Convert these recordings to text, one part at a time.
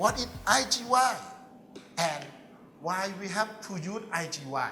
what is IgY and why we have to use IgY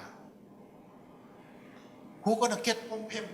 who gonna get pem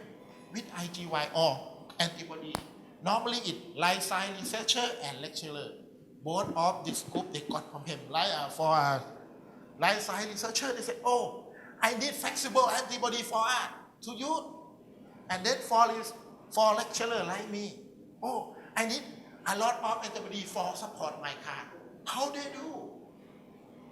with IgY or antibody? Normally it lysine researcher and lecturer. Both of this group they got pem like uh, for uh, lysine researcher they say oh I need flexible antibody for art to use. And then for this for lecturer like me oh I need a lot of antibody for support my card how they do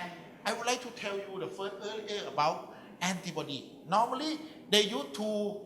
and I would like to tell you the first earlier about antibody. Normally, they use to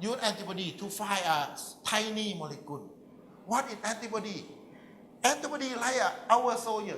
use antibody to find a tiny molecule. What is antibody? Antibody like our soldier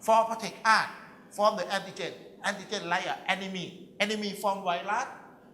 for protect us from the antigen. Antigen like enemy. Enemy from virus,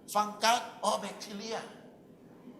fungus, or bacteria.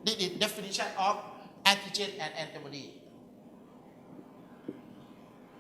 This is definition of antigen and antibody.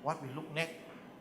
What we look next,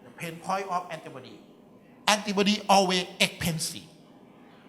the pain point of antibody. Antibody always expensive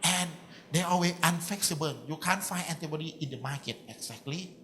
and they always unflexible. You can't find antibody in the market exactly.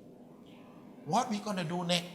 What we gonna do next?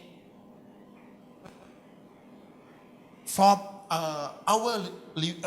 From uh, our re-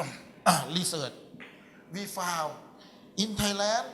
uh, research, we found in Thailand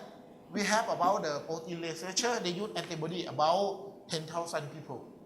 we have about the protein researcher they use antibody about 10,000 people.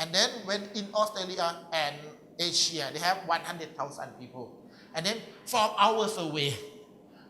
And then when in Australia and Asia, they have 100,000 people. And then from hours away,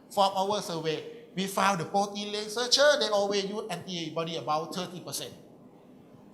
from hours away, we found the protein researcher, they always use antibody about 30%.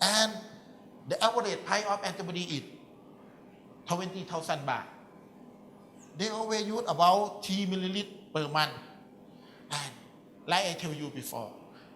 And the average price of antibody is 20,000 baht. They always use about 3 milliliter per month. And like I tell you before,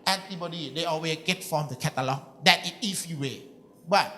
antibody they always get from the catalog. That is easy way. But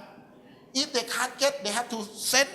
if they can't get, they have to send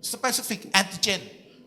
specific antigen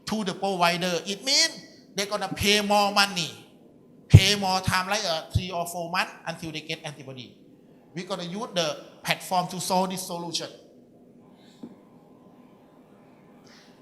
to the provider. It means they're gonna pay more money, pay more time, like a three or four months until they get antibody. We're gonna use the platform to solve this solution.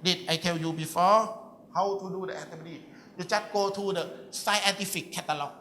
Did I tell you before how to do the antibody? You just go to the scientific catalog.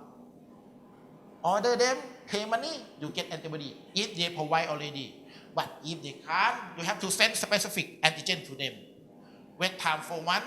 Order them, pay money, you get antibody if they provide already. But if they can't, you have to send specific antigen to them. Wait time for one.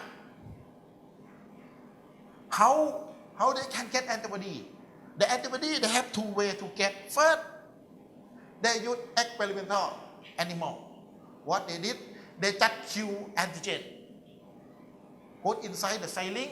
How how they can get antibody? The antibody they have two way to get. First, they use experimental animal. What they did, they just kill antigen. Put inside the saline,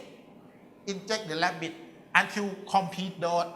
inject the rabbit until complete dose.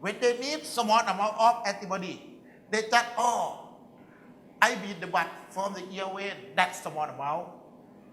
When they need small amount of antibody, they just oh, I beat the blood from the ear vein. That's small amount.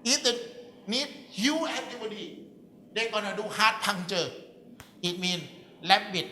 If they need huge antibody, they're gonna do heart puncture. It means rabbit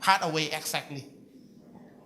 heart away exactly.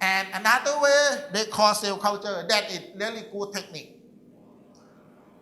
And another way they call cell culture. That is really good technique.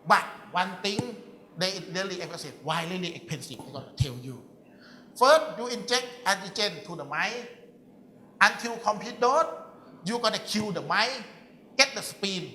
But one thing they is really expensive. Why really expensive? I'm gonna tell you. First, you inject antigen to the mice. Until complete dose, you're gonna kill the mice, get the spleen,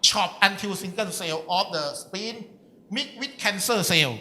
chop until single cell of the spleen, mix with cancer cell.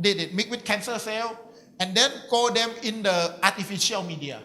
Did it mix with cancer cell, and then go them in the artificial media.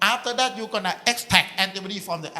After that, you're gonna extract antibody from the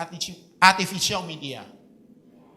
artificial media,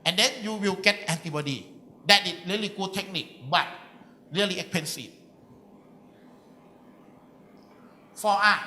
and then you will get antibody. That is really good technique, but really expensive. For us,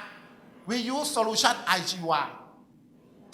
we use solution IgY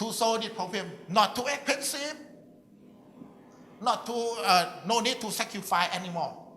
to solve this problem. Not too expensive, not too uh, no need to sacrifice anymore.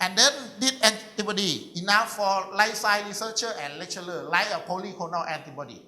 And then this antibody enough for life science researcher and lecturer, like a polyclonal antibody.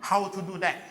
How to do that?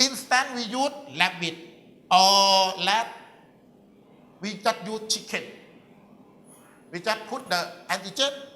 Instead, we use rabbit or rat. We just use chicken. We just put the antigen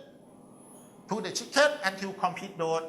to the chicken until complete dose.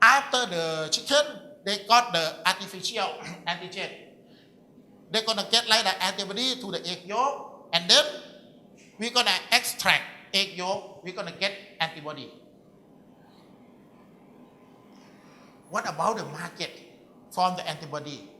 After the chicken, they got the artificial antigen. They're gonna get like the antibody to the egg yolk, and then we're gonna extract egg yolk. We're gonna get antibody. What about the market from the antibody?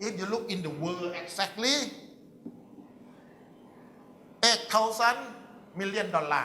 If you look in the world exactly, 8,000 million dollar,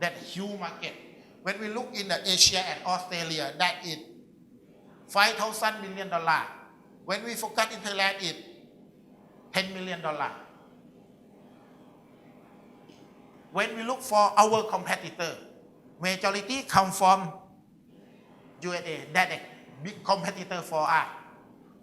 that huge market. When we look in the Asia and Australia, that is 5,000 million dollar. When we focus in Thailand, it 10 million dollar. When we look for our competitor, majority come from USA. That is big competitor for us.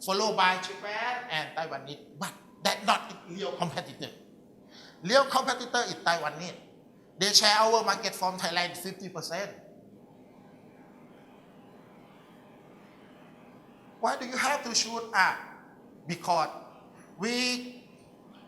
Followed by Japan and Taiwanese. But that not real competitor. Real competitor is Taiwanese. They share our market from Thailand 50%. Why do you have to shoot us? Because we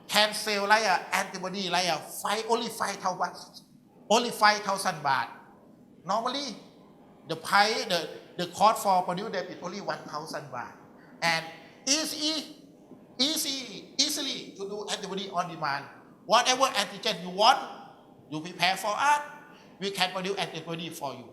can sell like a antibody like a five only five thousand only five thousand baht. Normally, the price the the cost for produce them is only one thousand baht, and easy easy easily to do antibody on demand. Whatever antigen you want, you prepare for us. We can produce antibody for you.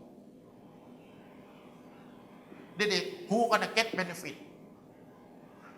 Did it? Who gonna get benefit?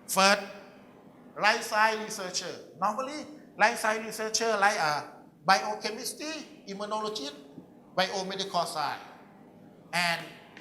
First, life science researcher. Normally, life science researcher like a biochemistry, immunologist, biomedical science, and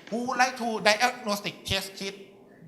who like to diagnostic test kit.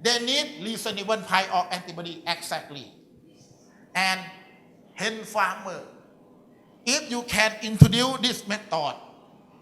They need reasonable price of antibody exactly. And hen farmer, if you can introduce this method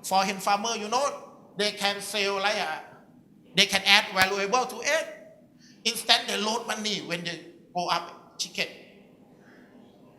for hen farmer, you know, they can sell like a, they can add valuable to it. Instead, they load money when they go up chicken.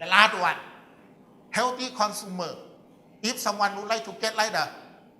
The last one, healthy consumer. If someone would like to get like uh,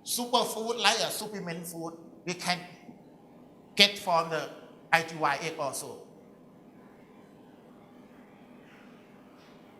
the superfood, like a supplement food, we can get from the IGY egg also.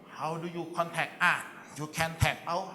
How do you contact us? You can tag out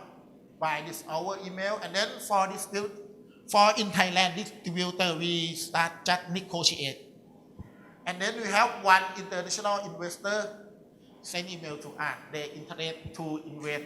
by this our email, and then for this for in Thailand distributor we start just negotiate, and then we have one international investor send email to us. They interested to invest.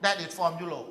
That is from Europe.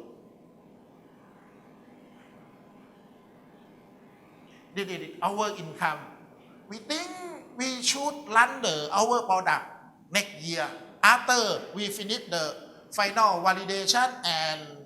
This is our income. We think we should run the our product next year after we finish the final validation and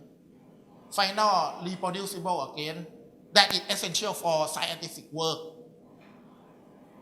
final reproducible again. That is essential for scientific work.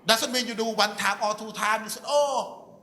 Doesn't mean you do one time or two times. You say, oh,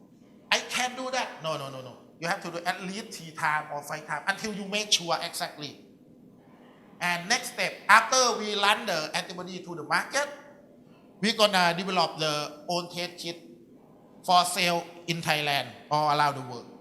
I can do that. No, no, no, no. You have to do at least three times or five times until you make sure exactly. And next step, after we run the antibody to the market, we're gonna develop the own test kit for sale in Thailand or around the world.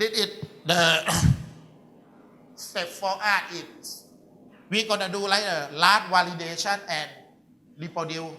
This is the step for us is we're gonna do like a last validation and reproduce.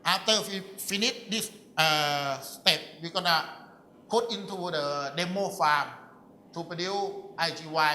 After we finish this uh, step, we're gonna put into the demo farm to produce IGY,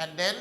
and then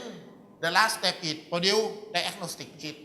the last step is produce diagnostic kit.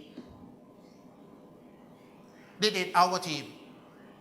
This is our team.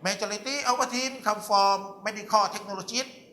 Majority our team come from medical technologist,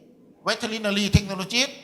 veterinary technologist,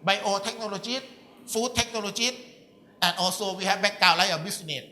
biotechnologist, food technologist, and also we have background like a business,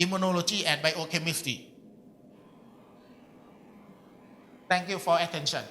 immunology and biochemistry. Thank you for attention.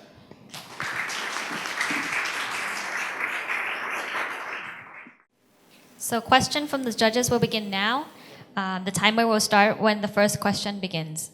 So question from the judges will begin now. Um, the timer will start when the first question begins.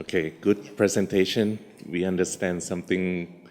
Okay, good presentation. We understand something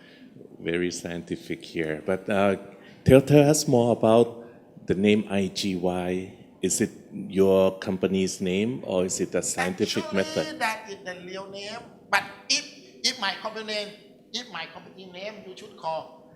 very scientific here. But uh, tell, tell us more about the name IGY. Is it your company's name or is it a scientific Actually, method? that is the real name. But if if my company name, if my company name, you should call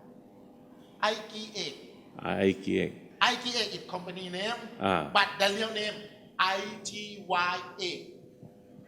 IGA. IGA. IGA is company name, Ah. but the real name IGYA.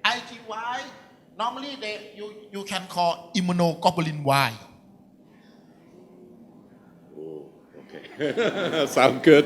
IGY normally they you you can call immunoglobulin Y. Oh, okay. Sound good.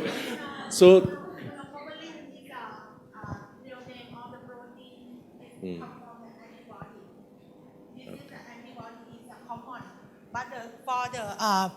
So, Globulin is a real name of the protein. It comes from the antibody. Is the antibody is a common, but the, for the uh,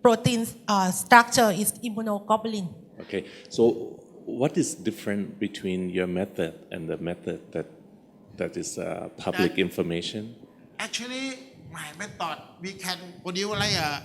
protein uh, structure is immunoglobulin. okay. So, what is different between your method and the method that that is uh, public That- information? Actually, my method we can produce like a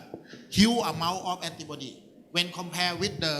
huge amount of antibody when compare with the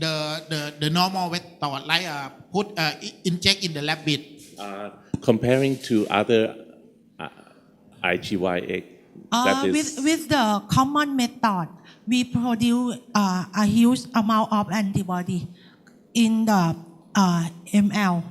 the the, the normal method like uh, put uh, i- inject in the rabbit Uh, comparing to other uh, IGY-8, Uh, that with, with the common method, we produce uh, a huge amount of antibody in the uh, ml,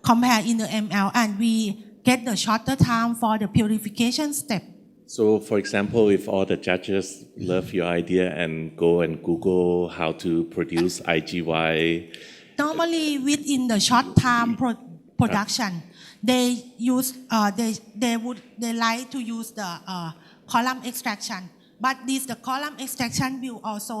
compare in the ml, and we get the shorter time for the purification step. so for example, if all the judges love your idea and go and Google how to produce IGY, Normally, within the short time pro- production, they use uh, they they would they like to use the uh, column extraction, but this the column extraction will also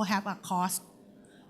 have a cost,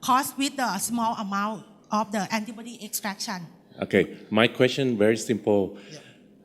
cost with the small amount of the antibody extraction. Okay, my question very simple.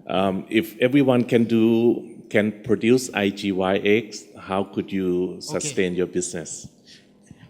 Um, if everyone can do can produce IGY-X, how could you sustain your business?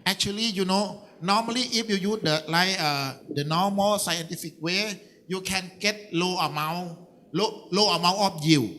actually you know normally if you use the like uh, the normal scientific way you can get low amount low, low amount of yield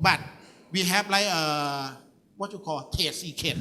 but we have like uh, what you call taste secret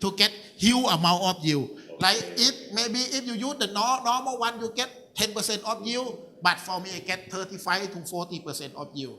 to get huge amount of yield like if maybe if you use the nor- normal one you get 10% of yield but for me I get 35 to 40% of yield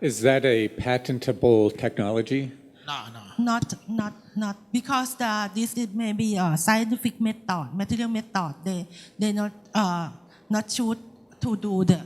Is that a patentable technology? no no Not not not because the this is maybe a scientific method, material method. They they not uh, not should to do the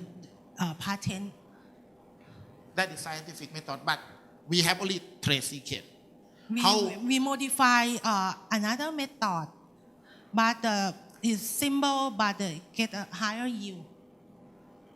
uh, patent. that is scientific method but we have only trade secret We, How- we modify uh, another method, but uh, it's simple, but uh, get a higher yield.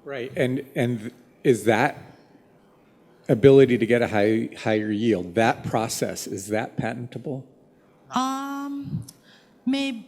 Right. And, and is that ability to get a high, higher yield, that process, is that patentable? Um, may,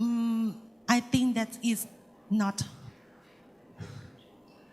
mm, I think that is not.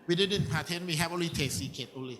we didn't patent we have only trade secret only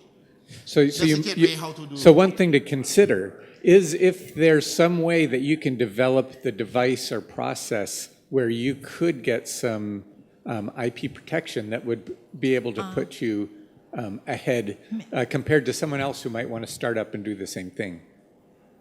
So, so you, secret you- way how to do so it. one thing to consider is if there's some way that you can develop the device or process where you could get some um, IP protection that would be able to put you um, ahead uh, compared to someone else who might want to start up and do the same thing.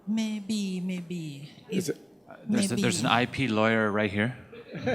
Maybe, maybe. Is if- it- There's, maybe. there's an IP lawyer right here. Uh,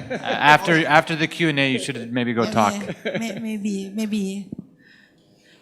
after after the Q and A, you should maybe go talk. May- Maybe, maybe.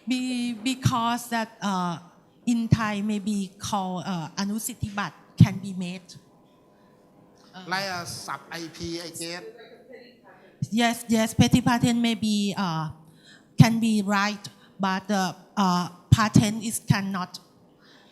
Be, because that uh, in Thai maybe called uh, Anusiti Bat can be made. Like a sub IP I guess Yes, yes, petty patent maybe uh, can be right, but the uh, patent is cannot.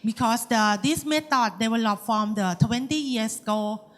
Because the, this method developed from the 20 years ago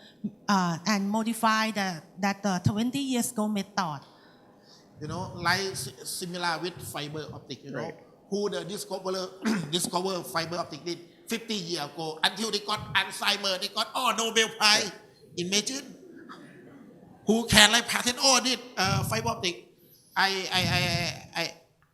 uh, and modified the, that the 20 years ago method. you know, like similar with fiber optic, you know, Right. who the discoverer discover fiber optic did 50 years ago until they got Alzheimer, they got oh Nobel Prize. Imagine who can like patent oh did uh, fiber optic. I I I I I,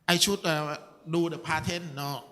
I should uh, do the patent. No,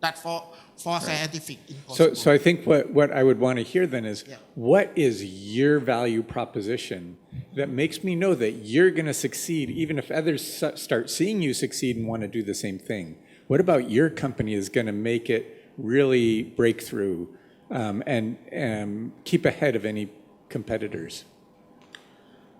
that for for scientific So, impossible. so I think what, what I would want to hear then is, Yeah. what is your value proposition that makes me know that you're going to succeed, even if others start seeing you succeed and want to do the same thing? What about your company is going to make it really break through um, and um, keep ahead of any competitors?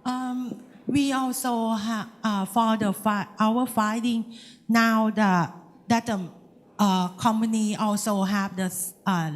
Um, we also have uh, for the fi- our finding now the that the uh, company also have the uh,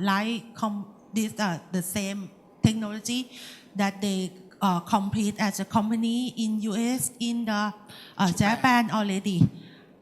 com- this uh, the same technology that they uh, compete as a company in US in the uh, Japan already,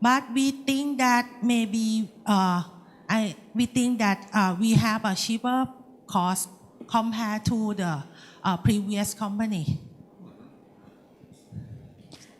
but we think that maybe uh, I we think that uh, we have a cheaper cost compared to the uh, previous company.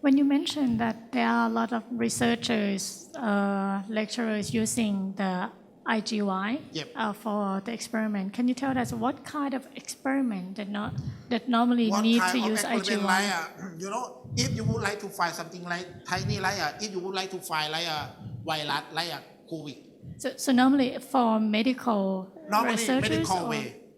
When you mentioned that there are a lot of researchers, uh, lecturers using the IGY Yep. uh, for the experiment, can you tell us what kind of experiment that not that normally What need kind to of use experiment IGY? like, uh, you know, if you would like to find something like tiny like uh, if you would like to find like a virus like a COVID, So, so normally for medical normally researchers medical or- way.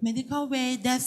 Medical way that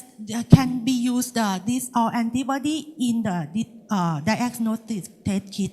can be used uh, this or antibody in the uh, diagnostic test kit.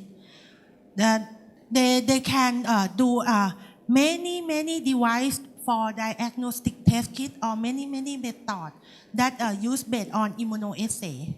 That they they can uh, do a many many device for diagnostic test kit or many many method that are used based on immunoassay.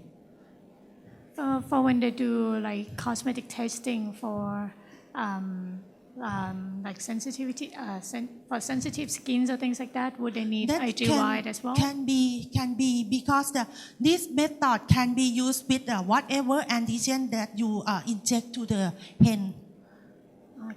For, for when they do like cosmetic testing for um, um, like sensitivity, uh, sen- for sensitive skins or things like that, would they need That IgY as well? Can be can be because the this method can be used with uh, whatever antigen that you uh, inject to the hen.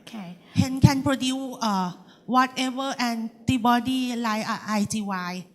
Okay. Hen can produce uh, whatever antibody like uh, IgY.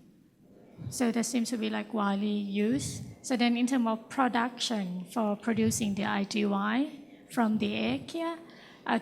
So that seems to be like widely used. So then in terms of production for producing the IgY from the egg here,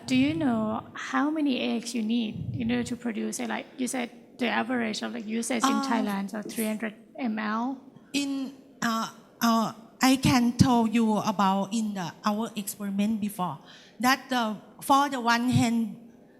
do you know how many eggs you need in order to produce it? Like you said, the average of like usage in Uh, Thailand, so 300 ml. In uh, uh, I can tell you about in the, our experiment before that the, for the one hen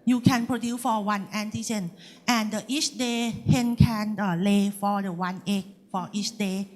you can produce for one antigen and the each day hen can uh, lay for the one egg for each day.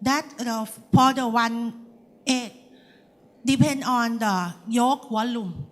That uh, for the one egg depend on the yolk volume.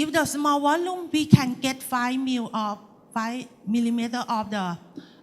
If the small volume, we can get 5 mil of 5 millimeter of the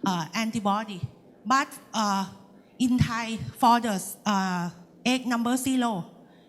uh, antibody. But uh, in Thai, for the uh, egg number zero,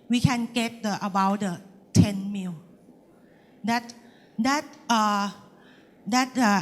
we can get the, about the 10 mil. That that uh, that uh,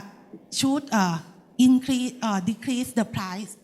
should uh, increase uh, decrease the price.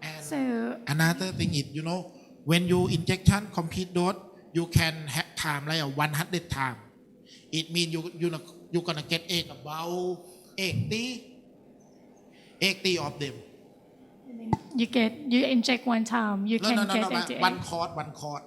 And So another thing is, you know, when you injection complete dose, you can have time like a 100 time. It means you you know you're gonna get egg about 80, 80 of them. you get you inject one time, you No, can no, no, get no, 88. one course, one course.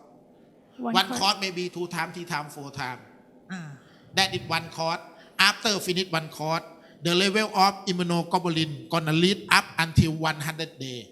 One One course. course maybe two time, three time, four time. That is one course. After finish one course, the level of immunoglobulin gonna lead up until 100 day.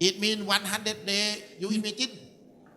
It means 100 day. You imagine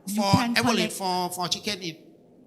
You for can average collect- for for chicken it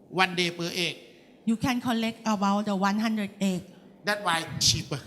one day per egg. You can collect about the 100 egg. That's why cheaper.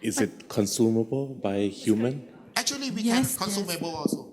Is it consumable by human? Actually, we Yes, can yes. consumable also.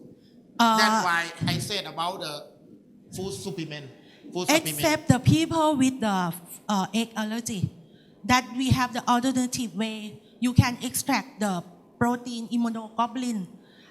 Uh, That's why I said about the food supplement. Food supplement. except the people with the uh, egg allergy that we have the alternative way you can extract the protein immunoglobulin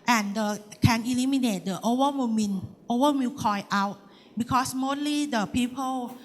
and uh, can eliminate the overwhelming overmucoid out because mostly the people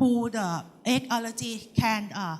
who the egg allergy can uh,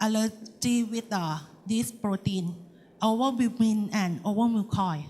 allergy with uh, this protein overwhelming and overmucoid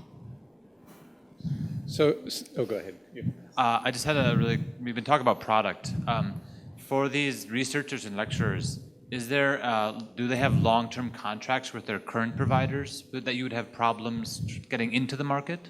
So, oh, go ahead. Yeah. Uh, I just had a really, we've been talking about product. Um, for these researchers and lecturers, is there, uh, do they have long-term contracts with their current providers that you would have problems getting into the market?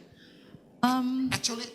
Um, Actually,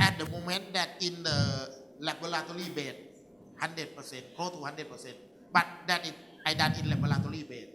at the moment that in the laboratory bed, 100%, close to 100%, but that is I done in laboratory bed.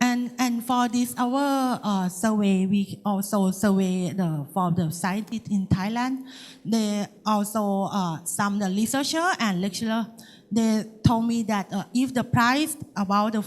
And and for this our uh, survey, we also survey the for the scientists in Thailand. They also uh, some the researcher and lecturer. They told me that uh, if the price about the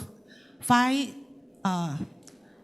five uh,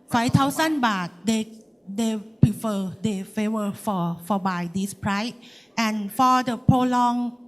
five thousand baht, they they prefer they favor for for buy this price. And for the prolonged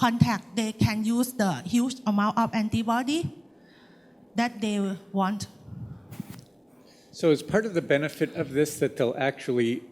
contact, they can use the huge amount of antibody that they want. So is part of the benefit of this that they'll actually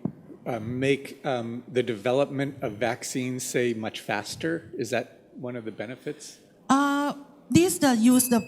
uh, make um, the development of vaccines, say, much faster? Is that one of the benefits? Uh, this the use the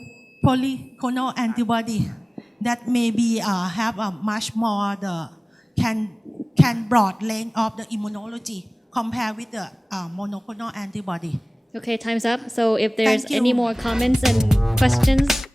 polyclonal antibody that maybe uh, have a much more the can can broad range of the immunology compared with the uh, monoclonal antibody. Okay, time's up. So if there's any more comments and questions,